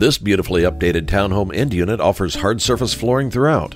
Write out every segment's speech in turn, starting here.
This beautifully updated townhome end unit offers hard surface flooring throughout.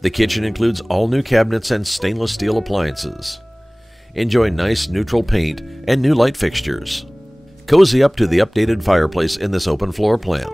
The kitchen includes all new cabinets and stainless steel appliances. Enjoy nice neutral paint and new light fixtures. Cozy up to the updated fireplace in this open floor plan.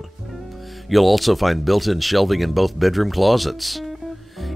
You'll also find built-in shelving in both bedroom closets.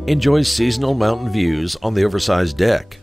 Enjoy seasonal mountain views on the oversized deck.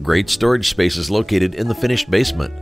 Great storage space is located in the finished basement.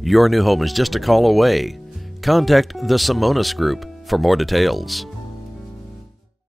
Your new home is just a call away. Contact the Simonis Group for more details.